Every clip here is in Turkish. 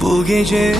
bu gece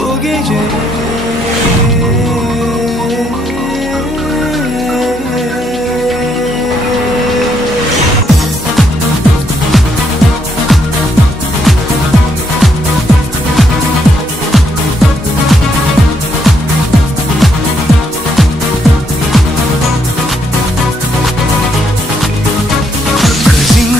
bu gece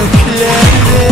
göklerde.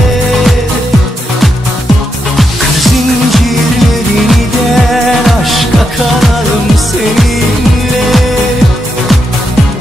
Kır zincirlerini der aşka kalalım seninle.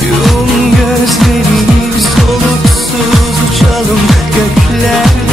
Yum gözlerini soluksuz uçalım göklerde.